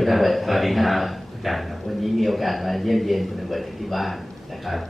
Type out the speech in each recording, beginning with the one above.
คุณระเบิดสวัสดีครับอาจารย์ครับ วันนี้มีโอกาสมาเยี่ยมเยียนคุณระเบิดถึงที่บ้านนะคครัรับบ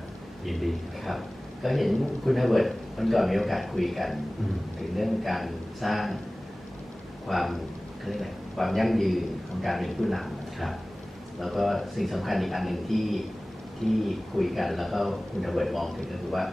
ยินดีครับครับ ก็เห็นคุณระเบิดมันก่อนมีโอกาสคุยกันอืมถึงเรื่องการสร้างความเขาเรียกอะไรความยั่งยืนของการเป็นผู้นำนะคครับรับ แล้วก็สิ่งสำคัญอีกอันหนึ่งที่ที่คุยกันแล้วก็คุณระเบิดมองถึงก็คือว่า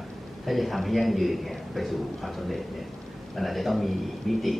ถ้าจะทำให้ยั่งยืนเนี่ยไปสู่ความสำเร็จเนี่ยมันอาจจะต้องมีมิติ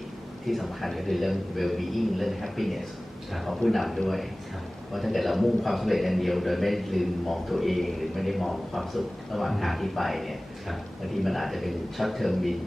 ที่สำคัญก็คือเรื่อง well-being เรื่อง happiness ครับ ของผู้นำด้วยครับเพราะถ้าเกิดเรามุ่งความสำเร็จอย่างเดียว โดยไม่ลืมมองตัวเอง หรือไม่ได้มองความสุขระหว่างทางที่ไปเนี่ยครับบางทีมันอาจจะเป็นช็อตเทอมบิน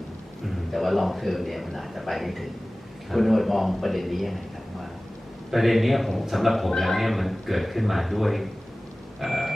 อืมแต่ว่าลองเทอมเนี่ยมันอาจจะไปไม่ถึงครับคุณโนดมองประเด็นนี้ยังไงครับว่า ประเด็นเนี้ยผมสำหรับผมแล้วเนี่ยมันเกิดขึ้นมาด้วยเอ่อ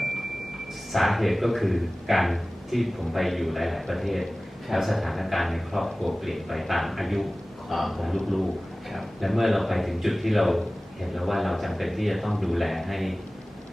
สาเหตุก็คือการที่ผมไปอยู่หลาย ๆ ประเทศครับแล้วสถานการณ์ในครอบครัวเปลี่ยนไปตามอายุของของลูกครับๆและเมื่อเราไปถึงจุดที่เรา เห็นแล้วว่าเราจำเป็นที่จะต้องดูแลให้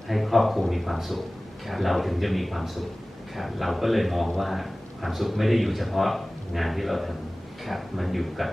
ให้ครอบครัวมีความสุขครับเราถึงจะมีความสุขครับเราก็เลยมองว่าความสุขไม่ได้อยู่เฉพาะงานที่เราทำครับมันอยู่กับ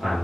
ความ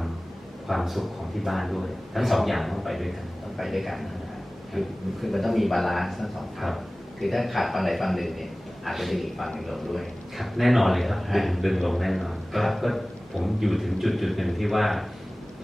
ความสุขของที่บ้านด้วย ทั้งสองอย่างต้องไปด้วยกันต้องไปด้วยกันนะครับคือคือมันต้องมีบาลานซ์ทั้งสองครัฝั่งบคือถ้าขาดฝั่งใดฝั่งหนึ่งเนี่ยอาจจะดึงอีกฝั่งหนึ่งลงด้วย ครับ แน่นอนเลยครับฮะดึงดึงลงแน่นอนก็ครับก็ผมอยู่ถึงจุดจุดหนึ่งที่ว่า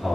พอ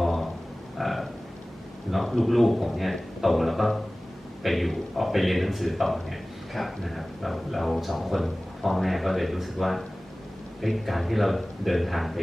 เอ่อเนาะลูกๆผมเนี่ยโตแล้วก็ไปอยู่ออกไปเรียนหนังสือต่อเนี่ยครับนะครับเราเราสองคนพ่อแม่ก็เลยรู้สึกว่าเอ้ยการที่เราเดินทางไป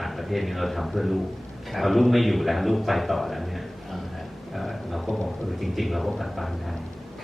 ต่างประเทศเนี่ยเราทำเพื่อลูกครับพอลูกไม่อยู่แล้วลูกไปต่อแล้วเนี่ยอ่าฮะเอ่อเราก็บอกเออจริง ๆ เราก็กลับบ้านได้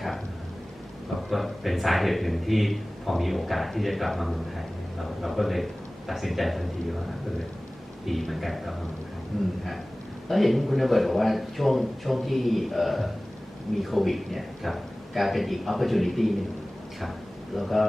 ครับก็ก็เป็นสาเหตุหนึ่งที่พอมีโอกาสที่จะกลับมาเมืองไทยเนี่ยเราเราก็เลยตัดสินใจทันทีว่าเออดีเหมือนกันกลับมาเมืองไทยอืมฮะ แล้วเห็นคุณระเบิดบอกว่าช่วงช่วงที่เอ่อมีโควิด เนี่ยครับกลายเป็นอีก opportunity หนึ่งครับ แล้วก็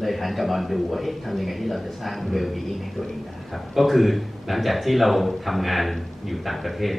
เลยหันกลับมาดูว่าเอ๊ะทำยังไงที่เราจะสร้าง well-being ให้ตัวเองได้ครับ ก็คือหลังจากที่เราทำงานอยู่ต่างประเทศ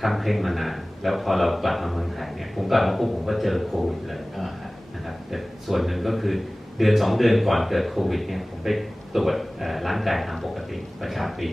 ข้ามเคร่งมานาน แล้วพอเรากลับมาเมืองไทยเนี่ยผมกลับมาปุ๊บผมก็เจอโควิดเลยอ่าฮะนะครับแต่ส่วนหนึ่งก็คือเดือนสองเดือนก่อนเกิดโควิดเนี่ยผมไปตรวจเอ่อร่างกายตามปกติประจำปี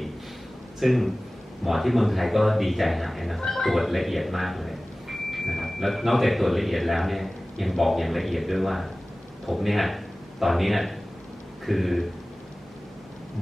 ซึ่ง หมอที่เมืองไทยก็ดีใจหายนะครับตรวจละเอียดมากเลยนะครับ แล้วนอกจากตรวจละเอียดแล้วเนี่ยยังบอกอย่างละเอียดด้วยว่า ผมเนี่ยตอนเนี้ยคือ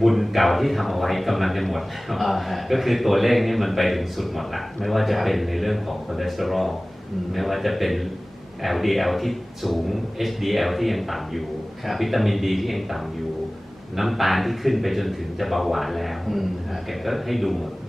บุญเก่าที่ทำเอาไว้กำลังจะหมดแล้วอ่าฮะก็คือตัวเลขนี่มันไปถึงสุดหมดละไม่ว่าจะเป็นในเรื่องของคอเลสเตอรอลอืมไม่ว่าจะเป็น LDL ที่สูง HDL ที่ยังต่ำอยู่ครับวิตามินดีที่ยังต่ำอยู่ น้ำตาลที่ขึ้นไปจนถึงจะเบาหวานแล้วอืมฮะแกก็ให้ดูหมดแกก็บอกว่า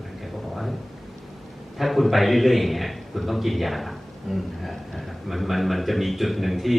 ถ้าคุณไปเรื่อยๆอย่างเงี้ย คุณต้องกินยาละอืมฮะนะครับมันมันมันจะมีจุดหนึ่งที่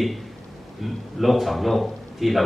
โรคสองโรคที่เรา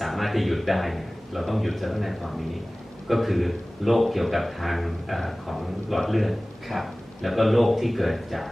สามารถที่หยุดได้เนี่ยเราต้องหยุดซะตั้งแต่ตอนนี้ ก็คือโรคเกี่ยวกับทางเออของหลอดเลือดครับ แล้วก็โรคที่เกิดจาก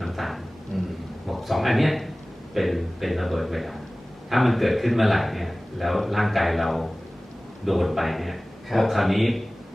น้ำตาลอืมบอกสองอันเนี้ยเป็นเป็นระเบิดเวลา ถ้ามันเกิดขึ้นเมื่อไหร่เนี่ย แล้วร่างกายเราโดนไปเนี่ยครัพวบกคราวนี้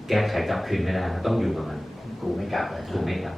แก้ไขกลับคืนไม่ได้เราต้องอยู่กับมัน กูไม่กลับเลยถูกไหมครับ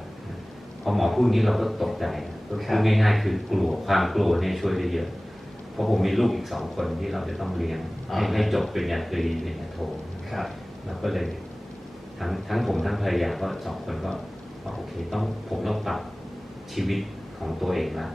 พอหมอพูดนี้เราก็ตกใจนะก็ครัพูบดง่ายๆคือกลัวความกลัวเนี่ยช่วยได้เยอะเพราะผมมีลูกอีกสองคนที่เราจะต้องเลี้ยงให้ให้จบปริญญาตรีปริญญาโทครับเราก็เลย ทั้งทั้งผมทั้งภรรยาก็สองคนก็ว่าโอเค ต้องผมต้องปรับชีวิตของตัวเองละ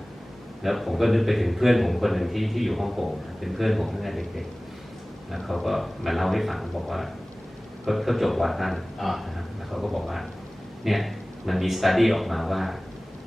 แล้วผมก็นึกไปถึงเพื่อนผมคนหนึ่งที่ที่อยู่ฮ่องกงนะเป็นเพื่อนผมตั้งแต่เด็กๆแล้วเขาก็มาเล่าให้ฟังบอกว่าก็เขาจบวัดนั่นอ่านะครับแล้วเขาก็บอกว่า เนี่ยมันมีสต๊าดี้ออกมาว่า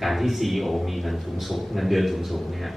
การที่ CEO มีเงินสูงสูงเงินเดือนสูงสูงเนี่ย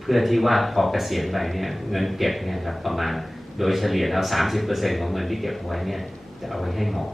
เพื่อที่ว่าพอเกษียณไปเนี่ยเงินเก็บเนี่ยครับประมาณโดยเฉลี่ยแล้วสามสิบเปอร์เซ็นของเงินที่เก็บไว้เนี่ย จะเอาไว้ให้หมอ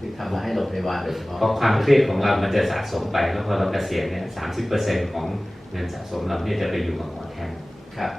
คือทำมาให้โรงพยาบาลโดยเฉพาะเพราะความเครียดของเรามันจะสะสมไปแล้วพอเราเกษียณเนี่ยสามสิบเปอร์เซ็นของเงินสะสมเราเนี่ยจะไปอยู่กับหมอแทนครับ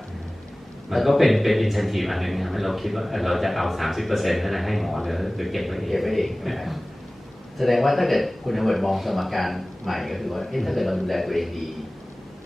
มันก็เป็นเป็นอินเซนティブอันหนึ่งนะเราคิดว่าเราจะเอาสามสิบเปอร์เซ็นต์นั้นให้หมอหรือเก็บไว้เองเก็บไว้เอง แสดงว่าถ้าเกิดคุณระเบิดมองสมการใหม่ก็คือว่าเอ๊ะถ้าเกิดเราดูแลตัวเองดี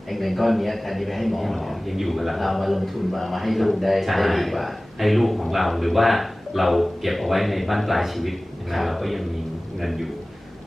ไอ้เงินก้อนเนี้ยแทนที่ไปให้หมอให้หมอเนี่ยยังอยู่กับเราเรามาลงทุนมามาให้ลูกได้ใช่ได้ดีกว่า ให้ลูกของเราหรือว่าเราเก็บเอาไว้ในบ้านปลายชีวิตนะคครัรับบเราก็ยังมีเงินอยู่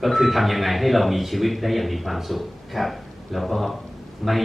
ก็คือทำยังไงให้เรามีชีวิตได้อย่างมีความสุขครับ แล้วก็ไม่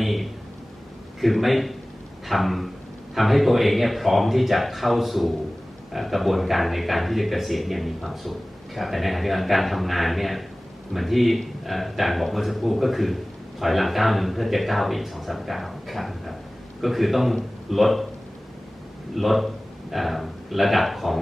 คือไม่ทำทำให้ตัวเองเนี่ยพร้อมที่จะเข้าสู่เอ่อกระบวนการในการที่จะเกษียณอย่างมีความสุขครับ แต่ในขณะเดียวกันการทำงานเนี่ยเหมือนที่เอ่ออาจารย์บอกเมื่อสักครู่ก็คือถอยหลังก้าวหนึ่งเพื่อจะก้าวไปอีกสองสามก้าวครับนะครับก็คือต้องลดลดเอ่อระดับของ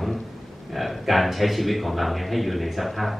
เอ่อการใช้ชีวิตของเราเนี่ยให้อยู่ในสภาพ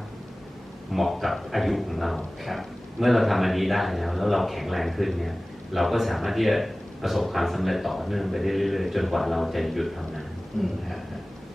เหมาะกับอายุของเราครับเมื่อเราทำอันนี้ได้แล้ว แล้วเราแข็งแรงขึ้นเนี่ย เราก็สามารถที่จะประสบความสำเร็จต่อเนื่องไปได้เรื่อยๆจนกว่าเราจะหยุดทำงานอืมฮะฮะ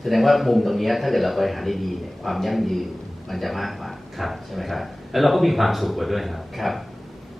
แสดงว่ามุมตรงเนี้ยถ้าเกิดเราบริหารได้ดีเนี่ยความยั่งยืนมันจะมากกว่าครับใช่ไหมครับ แล้วเราก็มีความสุขกว่าด้วยครับครับ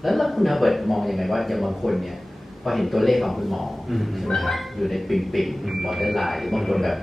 แล้วแล้วคุณอาเบิร์ตมองยังไงว่าอย่างบางคนเนี่ยพอเห็นตัวเลขของคุณหมออมใช่ไหมครับอยู่ในปิ่มปิ่มอืมบอร์เดอร์ไลน์หรือบางคนแบบ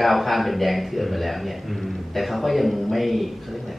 ก้าวข้ามเป็นแดงเถื่อนไปแล้วเนี่ยอืมแต่เขาก็ยังไม่เขาเรียกอะไร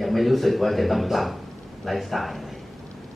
ยังไม่รู้สึกว่าจะต้องปรับไลฟ์สไตล์อะไร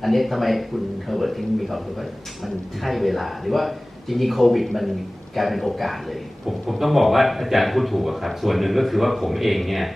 อันนี้ทำไมคุณเฮอร์เบิร์ตถึงมีความรู้สึกว่ามันใช่เวลา หรือว่าจริงๆโควิดมัน กลายเป็นโอกาสเลย ผมผมต้องบอกว่าอาจารย์พูดถูกอะครับ ส่วนหนึ่งก็คือว่าผมเองเนี่ย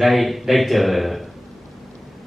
ได้ได้เจอ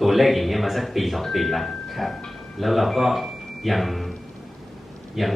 ตัวเลขอย่างเงี้ยมาสักปีสองปีละครับ แล้วเราก็ยังยัง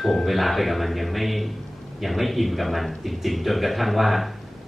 ถ่วงเวลาไปกับมันยังไม่ยังไม่อินกับมันจริง ๆ จนกระทั่งว่า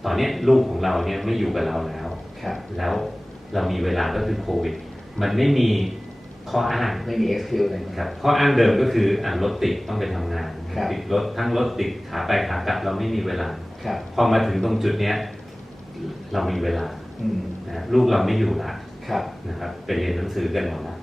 ตอนเนี้ยลูกของเราเนี่ยไม่อยู่กับเราแล้ว ครับ แล้วเรามีเวลาก็คือโควิด มันไม่มี ข้ออ้างไม่มี excuse เลยครับข้ออ้างเดิมก็คืออ่ารถติดต้องไปทำงานครับติดรถทั้งรถติดขาไปขากลับเราไม่มีเวลาครับพอมาถึงตรงจุดเนี้ยเรามีเวลาอืมนะลูกเราไม่อยู่ละครับนะครับไปเรียนหนังสือกันหมดละ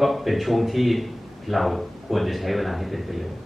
ก็เป็นช่วงที่เราควรจะใช้เวลาให้เป็นประโยชน์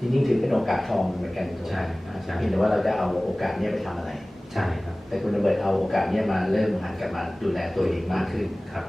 จริงๆถือเป็นโอกาสทองเหมือนกันถูกไหมใช่ใช่เพียงแต่ว่าเราจะเอาโอกาสเนี้ยไปทำอะไร ใช่ครับ แต่คุณระเบิดเอาโอกาสเนี้ยมาเริ่มหันกลับมาดูแลตัวเองมากขึ้นครับ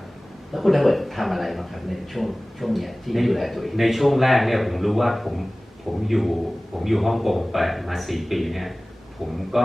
แล้วคุณระเบิดทำอะไรบ้างครับในช่วงช่วงเนี้ยที่ดูแลตัวเองในช่วงแรกเนี่ยผมรู้ว่าผมผมอยู่ ผมอยู่ฮ่องกงไปมาสี่ปีเนี่ย ผมก็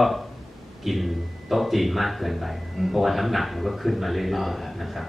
กินโต๊ะจีนมากเกินไป อืมเพราะว่าน้ำหนักมันก็ขึ้นมาเรื่อ๋ออยๆนะครับ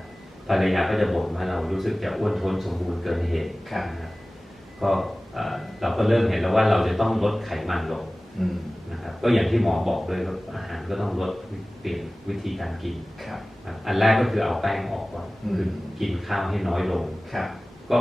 ภรรยาก็จะบ่นว่าเรารู้สึกจะอ้วนท้วนสมบูรณ์เกินเหตุครับนะครับก็เอ่อเราก็เริ่มเห็นแล้วว่าเราจะต้องลดไขมันลง อืม นะครับก็อย่างที่หมอบอกด้วยว่าอาหารก็ต้องลด เปลี่ยนวิธีการกินครับนะครับ อันแรกก็คือเอาแป้งออกก่อนอืม คือกินข้าวให้น้อยลง ครับ ก็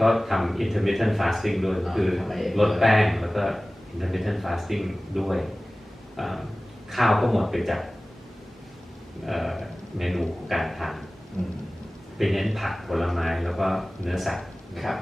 ก็ทำ intermittent fasting ด้วยอ๋อคือทำไมเอง ลดแป้งแล้วก็ intermittent fasting ด้วยอ่าข้าวก็หมดไปจากเอ่อเมนูของการทานอืมไปเน้นผักผลไม้แล้วก็เนื้อสัตว์ ครับ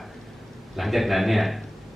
หลังจากนั้นเนี่ย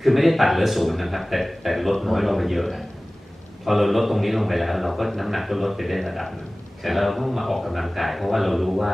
คือไม่ได้ตัดเหลือศูนย์นะครับ แต่แต่ลดน้อยลงไปเยอะพ อเราลดตรงนี้ลงไปแล้ว เราก็น้ำหนักก็ลดไปได้ระดับหนึ่งแต่เราต้องมาออกกำลังกาย เพราะว่าเรารู้ว่า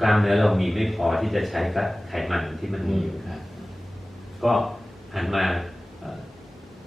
กล้ามเนื้อเรามีไม่พอที่จะใช้กับไขมันที่มันอืมีมอยู่ครับก็หันมาเอ่อ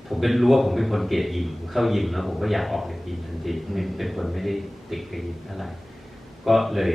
ผมเป็นรู้ว่าผมเป็นคนเกลียดยิมเข้ายิมแล้วผมก็อยากออกจากยิมทันทีไม่เป็นคนไม่ได้ติดกับยิมเท่าไหร่ก็เลย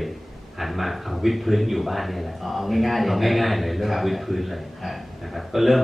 หันมาเอาวิดพื้นอยู่บ้านเนี่ยแหละอ๋อเอาง่ายๆเลยเอาง่ายๆเลยเริ่มครับวิดพื้นเลยฮะนะครับ ก็เริ่ม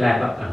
แรกๆก็อะ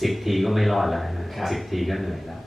สิบทีก็ไม่รอดแล้วนะครับสิบทีก็เหนื่อยแล้ว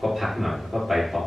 ก็พักหน่อยแล้วก็ไปต่อ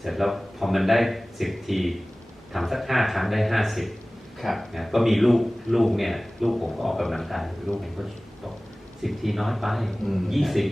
เสร็จแล้วพอมันได้สิบทีทำสักห้าครั้งได้ห้าสิบครับนะก็มีลูกลูกเนี่ย ลูกผมก็ออกกำลังกายลูกผมก็บอกสิบทีน้อยไปอืมยี่สิบ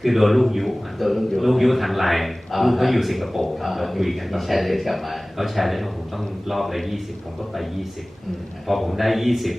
คือโดนลูกยุอะตัวลูกอยู่ลูกยุทางไลน์อ่าลูกก็อยู่สิงคโปร์อ่าเราคุยกันมีแชร์เลยกลับมาเขาแชร์เลยว่าผมต้องรอบละยี่สิบผมก็ไปยี่สิบอืมฮะพอผมได้ยี่สิบ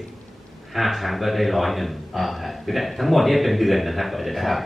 ห้าครั้งก็ได้ร้อยหนึ่งอ๋อฮะคือเนี่ยทั้งหมดเนี่ยเป็นเดือนนะครับกว่าจะได้ครับ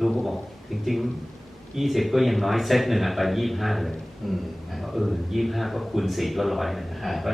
ลูกก็บอก จริงๆยี่สิบก็ยังน้อยเซตหนึ่งอะไปยี่ห้าเลยอืมฮะก็เออยี่ห้าก็คูณสี่ก็ร้อยนะฮะก็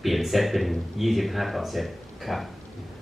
เปลี่ยนเซตเป็นยี่สิบห้าต่อเซตครับ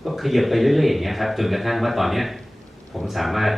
ก็ขยับไปเรื่อยๆอย่างเงี้ยครับจนกระทั่งว่าตอนเนี้ย ผมสามารถ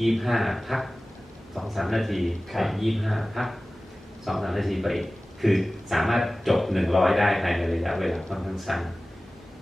ยี่ห้าพักสองสามนาทีไปยี่ห้าพักสองสามนาทีไปอีกคือสามารถจบหนึ่งร้อยได้ภายในระยะเวลาค่อนข้างสั้น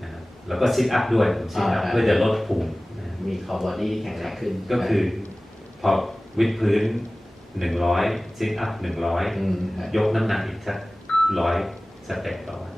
นะครับแล้วก็ซิทอัพด้วยผมซิทอัพเพื่อจะลดภูมินะครับมีคอบอดี้แข็งแรงขึ้น ก็คือ พอวิดพื้นหนึ่งร้อยซิทอัพหนึ่งร้อยอืมฮะ ยกน้ำหนักอีกสักร้อยสเต็ปต่อวัน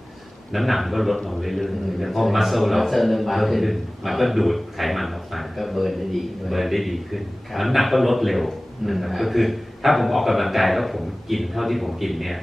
น้ำหนักมันก็ลดลงเรื่อยอืมๆแล้วพอมัสเซลเรามัสเซลเริ่มบางเพิ่มขึ้นขึ้น มันก็ดูดไขมันออกมา ก็เบิร์นได้ดีด้วย เบิร์นได้ดีขึ้น ครับน้ำหนักก็ลดเร็วนะครับอืมก็คือถ้าผมออกกำลังกายแล้วผมกินเท่าที่ผมกินเนี่ย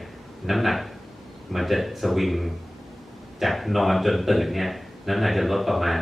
น้ำหนักมันจะสวิงจากนอนจนตื่นเนี่ย น้ำหนักจะลดประมาณ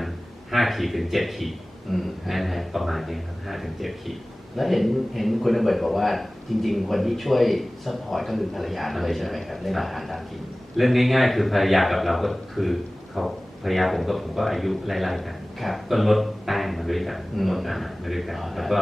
ห้าขีดถึงเจ็ดขีดอืมฮะนะฮะประมาณนี้ครับห้าถึงเจ็ดขีด แล้วเห็นเห็นคุณระเบิดบอกว่าจริง ๆ คนที่ช่วยซัพพอร์ตก็คือภรรยาด้วยใช่ไหมครับเรื่องอาหารตามกินเรื่องง่ายๆ คือภรรยากับเราก็คือเขาภรรยาผมกับผมก็อายุไล่ๆกัน ครับ ก็ลดแป้งมาด้วยกันอืมลดอาหารมาด้วยกันอ๋อ แล้วก็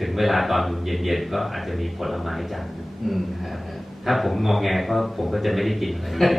ถึงเวลาตอนเย็นๆก็อาจจะมีผลไม้จานหนึ่งอืมฮะฮะถ้าผมงองแงก็ผมก็จะไม่ได้กินอะไรเลย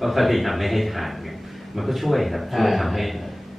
ก็ปกติทำไม่ให้ทานไงมันก็ช่วยครับช่วยทำให้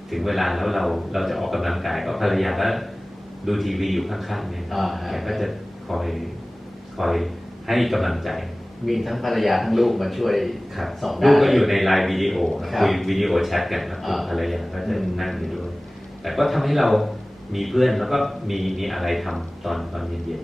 ถึงเวลาแล้วเราเราจะออกกำลังกายก็ภรรยาก็ ดูทีวีอยู่ข้างๆเนี่ยอ่าฮะแกก็จะคอยคอยให้กำลังใจมีทั้งภรรยาทั้งลูกมาช่วยครับสองลูด้านกก็อยู่ในไลน์วิดีโอครับครับคุยวิดีโอแชทกันครับอ่า ภรรยาก็จะอืมนั่งอยู่ด้วย แต่ก็ทำให้เรามีเพื่อนแล้วก็มีมีอะไรทำตอนตอนเย็น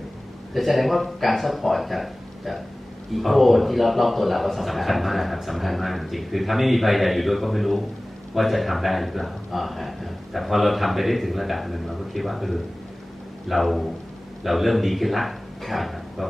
แต่แสดงว่าการซัพพอร์ตจากจากอีครอบโคครัวที่รอบรอบตัวเราก็ๆสำคัญสำคัญมากครับสำคัญมากจริงๆคือถ้าไม่มีภรรยาอยู่ด้วยก็ไม่รู้ว่าจะทำได้หรือเปล่า อ่าฮะฮะแต่พอเราทำไปได้ถึงระดับหนึ่งเราก็คิดว่าเออ เราเราเริ่มดีขึ้นละครับนะครับก็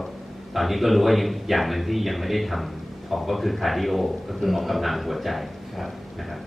ตอนนี้ก็รู้ว่ายังอย่างหนึ่งที่ยังไม่ได้ทำของก็คือคาร์ดิโอก็คือออกกำลังหัวใจครับนะครับ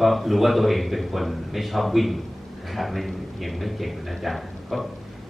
ก็รู้ว่าตัวเองเป็นคนไม่ชอบวิ่งครับไม่ยังไม่เก่งเหมือนอาจารย์ก็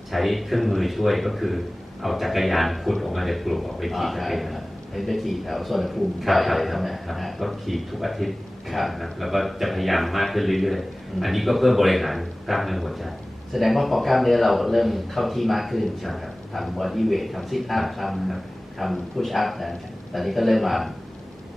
ใช้เครื่องมือช่วยก็คือเอาจักรยานขุดออกมาจากกลุ่มออกไปขี่จักรยานให้ไปขี่แถวสวนภูมิครับไปครับอะไรครับทำเนี่ยครับนะฮะก็ขี่ทุกอาทิตย์ครับนะแล้วก็จะพยายามมากขึ้นเรื่อยอืมๆอันนี้ก็เพื่อบริหารกล้ามเนื้อหัวใจ แสดงว่าพอกล้ามเนื้อเราเริ่มเข้าที่มากขึ้นใช่ไหมครับทำบอดี้เวททำซิทอัพทครับำทำพุชอัพนะตอนนี้ก็เริ่มมา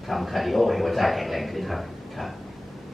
ทำคาร์ดิโอให้หัวใจแข็งแรงขึ้นครับครับ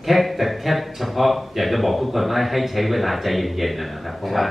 แค่แต่แค่เฉพาะอยากจะบอกทุกคนว่าให้ใช้เวลาใจเย็นๆนะครับ เพราะว่า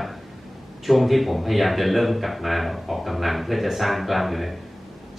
ช่วงที่ผมพยายามจะเริ่มกลับมาออกกำลังเพื่อจะสร้างกล้ามเนื้อ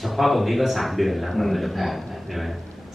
เฉพาะตรงนี้ก็สามเดือนแล้วอืมมันจะพออ่าใช่ไหม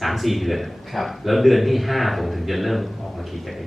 สามสี่เดือน ครับ แล้วเดือนที่ห้าผมถึงจะเริ่มออกมาขี่จักรยานอืม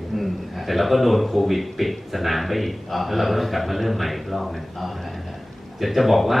ฮะ แต่เราก็โดนโควิดปิดสนามไปอีกอ่าแล้วเราก็ต้องกลับมาเริ่มใหม่อีกรอบหนึงอ๋อฮะฮะจะจะบอกว่า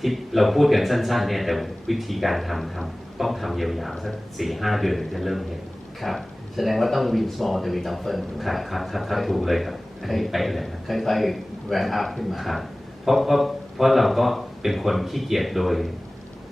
ที่เราพูดกันสั้น ๆ เนี่ย แต่วิธีการทำทำต้องทำยาวๆสักสี่ห้าเดือนถึงจะเริ่มเห็นครับ แสดงว่าต้องวิน small แต่วิน often ถูกไหมครับครับครับครับถูกเลยครับอันนี้ไปะเลยครับค่อยๆ ramp up ขึ้นมาครับเพราะเพราะเพราะเราก็เป็นคนขี้เกียจโดย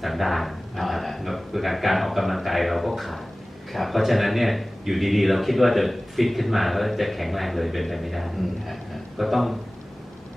สันดานนะครับอ่าแล้วคือการการออกกำลังกายเราก็ขาดครับเพราะฉะนั้นเนี่ย อยู่ดีๆ เราคิดว่าจะฟิตขึ้นมาแล้วจะแข็งแรงเลยเป็นไปไม่ได้อืมฮะฮะก็ต้อง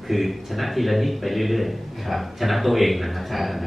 คือชนะทีละนิดไปเรื่อยครับๆชนะตัวเองนะครับใช่ครับ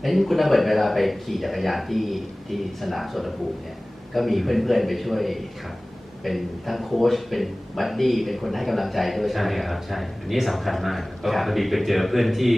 เอ้ยคุณระเบิดเวลาไปขี่จักรยานที่ที่สนามสวนภูมิเนี่ย ก็มีเพื่อนๆไปช่วยครับเป็นทั้งโค้ชเป็นบัดดี้เป็นคนให้กำลังใจด้วยใช่ใช่ไหมคครัรับบใช่ อันนี้สำคัญมากก็ครับพอดีไปเจอเพื่อนที่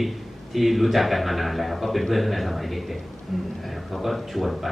ที่รู้จักกันมานานแล้ว ก็เป็นเพื่อนตั้งแต่สมัยเด็กอืมๆฮะนะครับเขาก็ชวนไป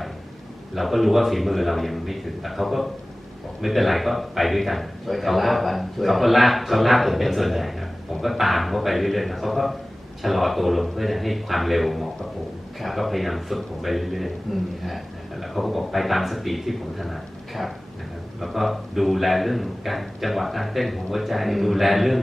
เราก็รู้ว่าฝีมือเรายังไม่ถึง แต่เขาก็บอกไม่เป็นไรก็ไปด้วยกันช่วยกันลากวันช่วยเขาก็ลากเขาลากผมเป็นส่วนใหญ่ครับผมก็ตามเขาไปเรื่อยๆนะเขาก็ชะลอตัวลงเพื่อจะให้ความเร็วเหมาะกับผมครับก็พยายามฝึกผมไปเรื่อยอืมฮะๆแล้วเขาก็บอกไปตามสปีดที่ผมถนัดครับนะครับแล้วก็ดูแลเรื่องการจังหวะการเต้นของหัวใจอืมดูแลเรื่อง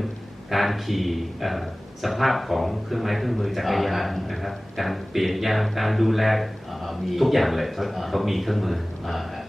การขี่เอ่อ สภาพของเครื่องไม้เครื่องมือจักรยานอ่านนะครับ การเปลี่ยนยางการดูแลอ่ามีทุกอย่างเลยเขาอ่าเขามีเครื่องมืออ่าฮะ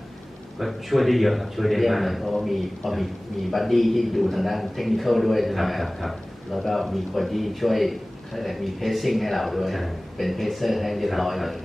ก็ช่วยได้เยอะครับช่วยได้เรียกมากเลยเพราะว่ามีพอมีมีบัดดี้ที่ดูทางด้านเทคนิคด้วยใช่ไหคมรับคครัรับบครับ แล้วก็มีคนที่ช่วยเขาเรียกมีเพสซิ่งให้เราด้วยใช่เป็นเพสเซอร์ให้เรียบร้อยครัเลบย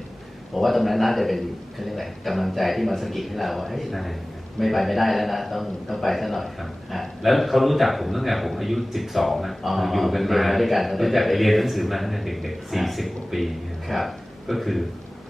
ผมว่าตรงนั้นน่าจะเป็นเขาเรียกอะไรกำลังใจที่มาสะกิดให้เราว่าเฮ้ยใช่ครับ ไม่ไปไม่ได้แล้วนะต้องต้องไปซะหน่อยครับฮะแล้วเขารู้จักผมตั้งแต่ผมอายุ 12นะอ๋ออยู่กันเรียมานด้วยกันรู้จักไปเรียนหนังสือมาตั้งแต่เด็กๆ40กว่าปีเนี่ยครับก็คือ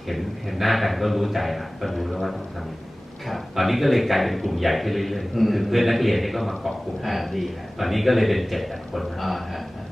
เห็นเห็นหน้ากันก็รู้ใจละก็รู้แล้วว่าต้องทำครับตอนนี้ก็เลยกลายเป็นกลุ่มใหญ่ขึ้นเรื่อยอืมๆคือเพื่อนนักเรียนนี่ก็มาเกาะกลุ่มอ่าดีฮะตอนนี้ก็เลยเป็นเจ็ดแปดคนนะอ่าฮะฮะ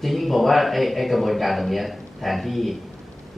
จริงๆผมว่าไอ้ไอ้กระบวนการตรงเนี้ยแทนที่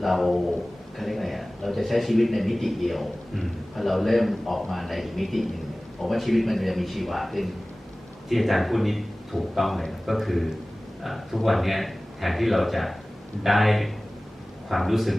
เราเขาเรียกอะไรอะเรา จะใช้ชีวิตในมิติเดียวอืมพอเราเริ่มออกมาในอีกมิติหนึ่งเนี่ยผมว่าชีวิตมันจะมีชีวะขึ้น ที่อาจารย์พูดนี้ถูกต้องเลยนะก็คืออ่าทุกวันเนี้ยแทนที่เราจะได้ความรู้สึก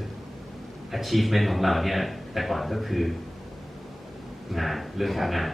achievement ของเราเนี่ย แต่ก่อนก็คืองานเรื่องของงาน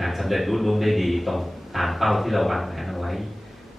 งานสำเร็จรุ่ร่วงได้ดีตรงตามเป้าที่เราวางแผนเอาไว้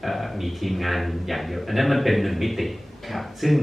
เอ่อมีทีมงานอย่างเดียว อันนั้นมันเป็นหนึ่งมิติครับซึ่ง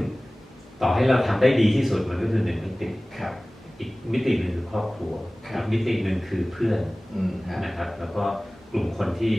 ต่อให้เราทำได้ดีที่สุดมันก็คือหนึ่งมิติครับ อีกมิติหนึ่งคือครอบครัวครับอีกมิติหนึ่งคือเพื่อนอืมฮะนะครับ แล้วก็กลุ่มคนที่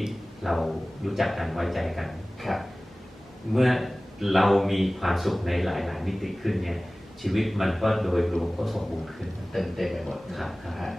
เรารู้จักกันไว้ใจกันครับ เมื่อเรามีความสุขในหลายๆมิติขึ้นเนี่ย ชีวิตมันก็โดยรวมก็สมบูรณ์ขึ้นเต็มเต็มไปหมดครับครับฮะ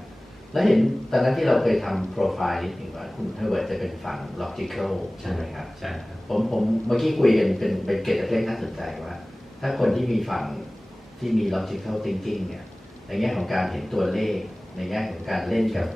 แล้วเห็นตอนนั้นที่เราเคยทำโปรไฟล์นิดหนึ่งว่าคุณเทอร์เวิร์ดจะเป็นฝั่ง logical ใช่ไหมครับ ใช่ครับผมผมเมื่อกี้คุยกันเป็นเป็นเกร็ดเล็กๆน่าสนใจว่า ถ้าคนที่มีฝั่งที่มี logical thinking เนี่ย ในแง่ของการเห็นตัวเลข ในแง่ของการเล่นกับ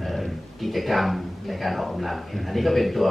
เอ่อกิจกรรมในการออกกำลังเนี่ยอืมอันนี้ก็เป็นตัว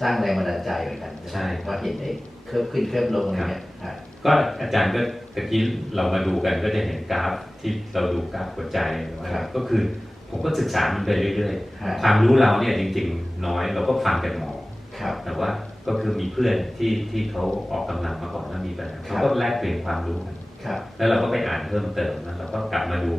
สสร้างแรงบันดาลใจเหมือนกันใช่ว่าเห็นไอ้เคิร์ฟขึ้นเคิร์ฟลงอะไรเงี้ยครับก็อาจารย์ก็ตะกี้เรามาดูกันก็จะเห็นกราฟที่เราดูกราฟหัวใจหรือว่าครับก็คือผมก็ศึกษามันไปเรื่อยฮะๆความรู้เราเนี่ยจริง ๆ น้อยเราก็ฟังแต่หมอครับแต่ว่า ก็คือมีเพื่อนที่ที่เขาออกกำลังมาก่อนแล้วมีปัญหาครับเขาก็แลกเปลี่ยนความรู้กันครับแล้วเราก็ไปอ่านเพิ่มเติมนะเราก็กลับมาดู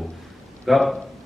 ก็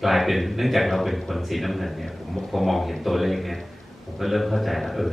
กลายเป็นเนื่องจากเราเป็นคนสีน้ำเงินเนี่ย ผมพอมองเห็นตัวเลขเนี่ย ผมก็เริ่มเข้าใจแล้วเออ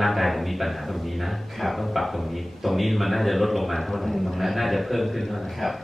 ร่างกายผมมีปัญหาตรงนี้นะครับต้องปรับตรงนี้ ตรงนี้มันน่าจะลดลงมาเท่าไหร่อืมตรงนั้นน่าจะเพิ่มขึ้นเท่าไหร่ครับ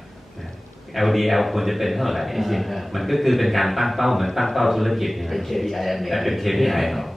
LDL ควรจะเป็นเท่าไหร่ไอ้สิ่งอ่าฮะมันก็คือเป็นการตั้งเป้าเหมือนตั้งเป้าธุรกิจเนี่ยเป็น KPI อันหนึ่งแต่เป็น KPI เนาะ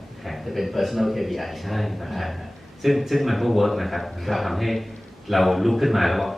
จะเป็น personal KPI ใช่ครับอ่า ซึ่งซึ่งมันก็เวิร์กนะครับมันครัก็บทำให้เราลุกขึ้นมาแล้วบอก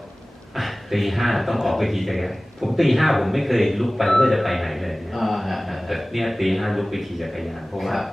อะตีห้าต้องออกไปขี่จักรยานผมตีห้าผมไม่เคยลุกไปเพื่อจะไปไหนเลยเนี่ยอ่าฮะฮะแต่เนี่ยตีห้าลุกไปขี่จักรยานเพราะว่าครับ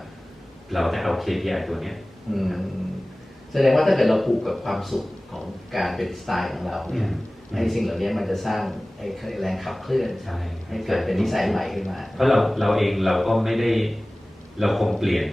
เราจะเอา KPI ตัวเนี้ยอืมแสดงว่าถ้าเกิดเราผูกกับความสุขของการเป็นสไตล์ของเราเนี่ยไอ้สิ่งเหล่านี้มันจะสร้างไอ้แรงขับเคลื่อนใช่ให้เกิดเป็นนิสัยใหม่ขึ้นมา เพราะเราเราเองเราก็ไม่ได้ เราคงเปลี่ยน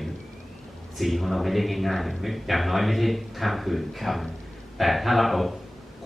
สีของเราไม่ได้ง่ายๆไม่อย่างน้อยไม่ใช่ข้ามคืนครับ แต่ถ้าเราเอา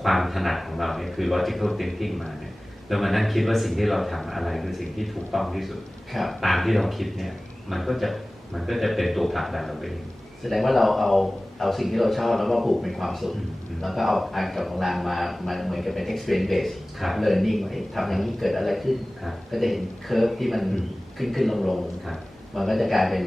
ความถนัดของเราเนี่ยคือ logical thinking มาเนี่ยเรามานั่งคิดว่าสิ่งที่เราทำอะไรคือสิ่งที่ถูกต้องที่สุดครับตามที่เราคิดเนี่ย มันก็จะมันก็จะเป็นตัวผลักดันเราไปเองแสดงว่าเราเอาเอาสิ่งที่เราชอบแล้วก็ผูกเป็นความสุขอืมอืมแล้วก็เอาอ่านกับของรางมามันเหมือนกับเป็น experience based ครับ learning ว่าเอ๊ะทำอย่างนี้เกิดอะไรขึ้นครับก็จะเห็นเคอร์ฟที่มันอืมขึ้นขึ้นลงลงครับมันก็จะกลายเป็น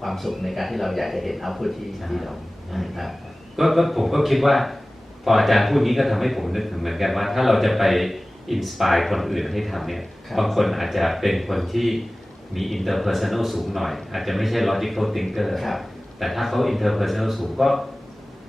ความสุขในการที่เราอยากจะเห็นเอาพุทที่ใช่ที่เราครับก็ก็ผมก็คิดว่า พออาจารย์พูดนี้ก็ทำให้ผมนึกถึงเหมือนกันว่า ถ้าเราจะไปอินสปายคนอื่นให้ทำเนี่ยครับบางคนอาจจะเป็นคนที่มี interpersonal สูงหน่อย อาจจะไม่ใช่ logical thinker ครับแต่ถ้าเขา interpersonal สูงก็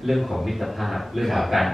เรื่องของมิตรภาพ เรื่องของการ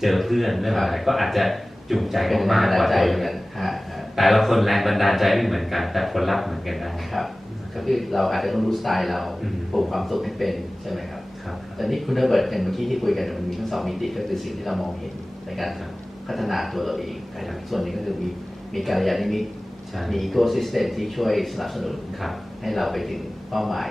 เจอเพื่อนเรื่องอะไรก็อาจจะจูงใจเป็เขานแรงมากบันกดาว่าลใจตัวเหมือนกันฮะฮะ แต่ละคนแรงบันดาลใจไม่เหมือนกัน แต่ผลลัพธ์เหมือนกันได้ครับก็คือเราอาจจะต้องรู้สไตล์เราอืมปลูกความสุขให้เป็นใช่ไหมครับครับแต่นี่คุณเดอร์เบิร์ตอย่างเมื่อกี้ที่คุยกันมันมีทั้งสองมิติก็คือสิ่งที่เรามองเห็นในการครับพัฒนาตัวเราเองกับอีกส่วนหนึงก็คือมีมีการยานิมิตใช่มีอีโคซิสเต็มที่ช่วยสนับสนุนครับให้เราไปถึงเป้าหมาย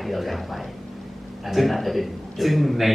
ที่เราอยากไป อันซึ่นั้นงอาจจะเป็นจุดซึ่งใน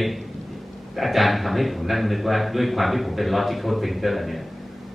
อาจารย์ทำให้ผมนั่งนึกว่าด้วยความที่ผมเป็น logical thinker เนี่ย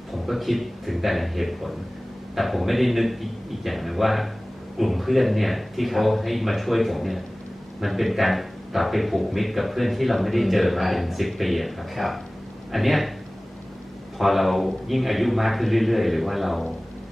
ผมก็คิดถึงแต่ละเหตุผล แต่ผมไม่ได้นึกอีกอีกอย่างหนึงว่ากลุ่มเพื่อนเนี่ย ที่เขาให้มาช่วยผมเนี่ย มันเป็นการกลับไปผูกมิตรกับเพื่อนที่เราไม่ได้เจอมาเป็นสิบปีอะครับครับ อันเนี้ยพอเรายิ่งอายุมากขึ้นเรื่อย ๆ หรือว่าเรา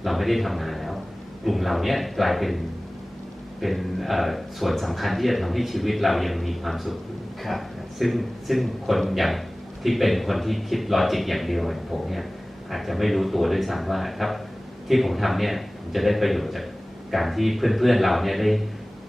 เราไม่ได้ทำงานแล้ว กลุ่มเราเนี้ยกลายเป็นเป็นเอ่อส่วนสำคัญที่จะทำให้ชีวิตเรายังมีความสุขอยู่ครับ ซึ่งซึ่งคนอย่างที่เป็นคนที่คิดลอจิกอย่างเดียวอย่างผมเนี่ย อาจจะไม่รู้ตัวด้วยซ้ำว่าครับ ที่ผมทำเนี่ยผมจะได้ประโยชน์จากการที่เพื่อนๆเราเนี่ยได้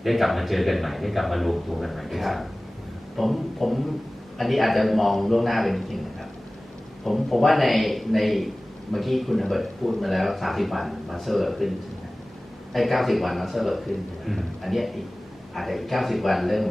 ได้กลับมาเจอกันใหม่ได้กลับมารวมตัวกันใหม่ด้วยซ้ำผมผมอันนี้อาจจะมองล่วงหน้าไปนิดนึงนะครับ ผมผมว่าในในเมื่อกี้คุณเบิร์ตพูดมาแล้ว30วันมาเซอร์ขึ้นใช่ไหมไอ้90วันมาเซอร์ขึ้นใช่ไหมอืมอันเนี้ยอีกอาจจะอีก90วันเริ่ม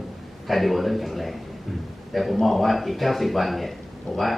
การดิวเริ่มแข็งแรงเนี่ยอืมแต่ผมมองว่าอีก90วันเนี่ย ผมว่า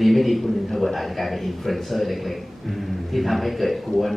ดีไม่ดีคุณอินเทอร์เวิร์ตอาจจะกลายเป็นอินฟลูเอนเซอร์เล็กอืมๆ ที่ทำให้เกิดกวน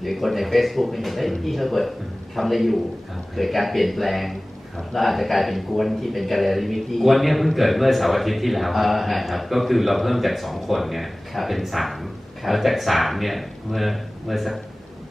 หรือคนใน Facebook ไม่เห็นได้อินเทอร์เวิร์ตอืมทำอะไรอยู่ครับเกิดการเปลี่ยนแปลงครับแล้วอาจจะกลายเป็นกวนที่เป็นการเรียนรู้ที่กวนเนี่ยเพิ่งเกิดเมื่อเสาร์อาทิตย์ที่แล้วอ่าฮะครับก็คือเราเพิ่มจากสองคนเนี่ยครับเป็นสามครับแล้วจากสามเนี่ยเมื่อเมื่อสัก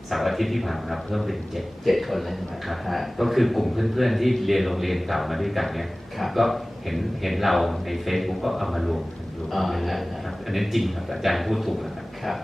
เสาร์อาทิตย์ที่ผ่านมาเพิ่มเป็นเจ็ดเจ็ดคนเลยใช่ไหมครับฮะก็คือกลุ่มเพื่อนๆที่เรียนโรงเรียนเก่ามาด้วยกันเนี่ยครับก็เห็นเห็นเราใน Facebook ก็เอามารวมรวมกันเรื่อยๆครับอันนี้จริงครับอาจารย์พูดถูกนะครับครับ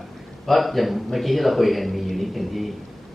เพราะอย่างเมื่อกี้ที่เราคุยกันมีอยู่นิดหนึ่งที่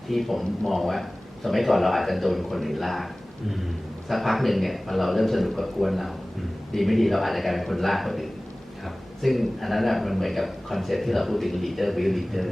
ที่ผมมองว่า สมัยก่อนเราอาจจะโดนคนอื่นลากอืมสักพักหนึ่งเนี่ยพอเราเริ่มสนุกกับกวนเราอืมดีไม่ดีเราอาจจะกลายเป็นคนลากคนอื่นครับ ซึ่งอันนั้นน่ะมันเหมือนกับคอนเซ็ปต์ที่เราพูดถึง leader build leader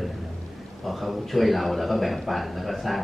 พอเขาช่วยเราแล้วก็แบ่งปันแล้วก็สร้าง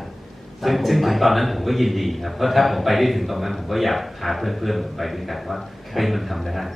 สัซึ่งงคซึ่มงใหถึม่งตอนนั้นผมก็ยินดีครับเพราะถ้าผมไปได้ถึงตรงนั้นผมก็อยากพาเพื่อนๆผมไปด้วยกันว่าเฮ้ยมันทำได้ฮะ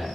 ฮะ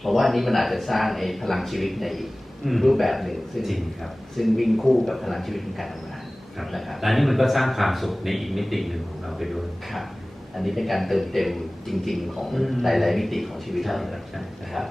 เพราะว่าอันนี้มันอาจจะสร้างไอ้พลังชีวิตในอีกอืม รูปแบบหนึ่งซึ่งจริงครับ ซึ่งวิ่งคู่กับพลังชีวิตในการทำงานครับนะครับและนี่มันก็สร้างความสุขในอีกมิติหนึ่งของเราไปด้วยครับ อันนี้เป็นการเติมเต็มจริง ๆ ของอืมหลายๆมิติของชีวิตใช่เราครับใช่ใช่นะครับ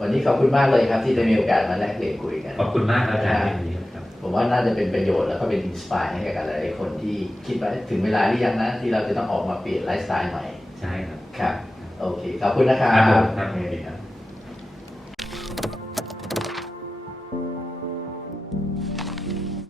วันนี้ขอบคุณมากเลยครับ ที่ได้มีโอกาสมาแลกเปลี่ยนคุยกันขอบคุณมากครับอาจารย์อย่างนี้ครับผมว่าน่าจะเป็นประโยชน์แล้วก็เป็นอินสปายให้กับหลายๆคนที่คิดว่าถึงเวลาหรือยังนะที่เราจะต้องออกมาเปลี่ยนไลฟ์สไตล์ใหม่ใช่ครับครับ โอเคขอบคุณนะครับครับผมครับสวัสดีครับ